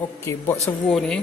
Okey, bot servo ni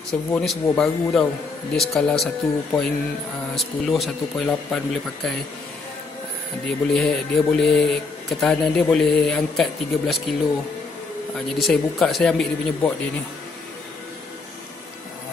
servo ni servo baru tau. Dia skala 1.10 1.8 boleh pakai. Dia boleh dia boleh ketahanan dia boleh angkat 13 kilo. Ha, jadi saya buka saya ambil dia punya bot dia ni.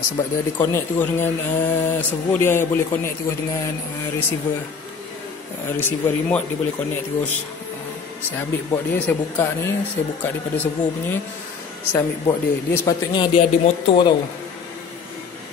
Sebab dia ada connect terus dengan uh, servo dia boleh connect terus dengan uh, receiver. Uh, receiver remote dia boleh connect terus. Saya ambil bot dia, saya buka ni, saya buka daripada servo punya ambil bot dia. Dia sepatutnya dia ada motor tau.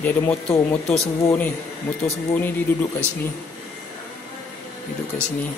Dia ada motor motor servo ni. Motor servo ni dia duduk kat sini. Duduk kat sini.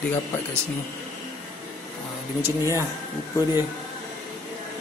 Dia rapat kat sini. Ha, dia macam ni lah. Rupa dia.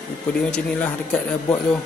Rupa dia macam ni lah dekat bot tu.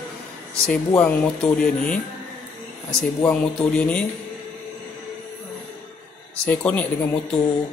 Saya buang motor dia ni. Ha, saya buang motor dia ni. Saya connect dengan motor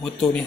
motor ni.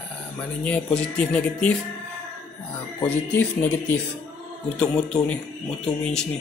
Ha, maknanya positif negatif Ha, positif negatif. Untuk motor ni motor winch ni.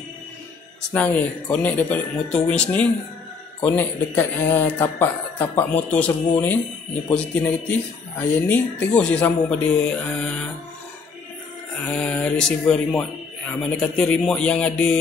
Senang je connect daripada motor winch ni connect dekat uh, tapak tapak motor servo ni ni positif negatif. Uh, yang ni terus dia sambung pada uh, uh, receiver remote. Uh, mana kata remote yang ada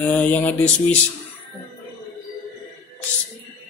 uh, yang ada switch.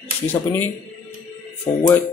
Switch apa ni? Forward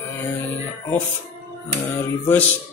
uh, off uh, reverse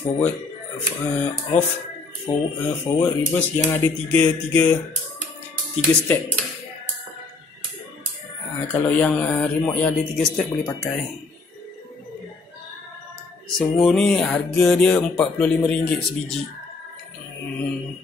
forward uh, off forward, uh, forward reverse yang ada tiga tiga tiga step. Uh, kalau yang uh, remote yang ada tiga step boleh pakai. Servo ni harga dia RM45 sebiji. Hmm,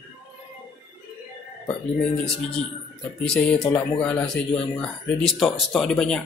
RM45 sebiji. Tapi saya tolak murah lah saya jual murah. Ready stock stock ada banyak.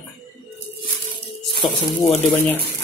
Stok servo ada banyak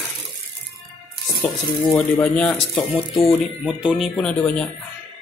stok servo ada banyak stok motor ni motor ni pun ada banyak.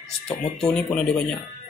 Stok motor ni pun ada banyak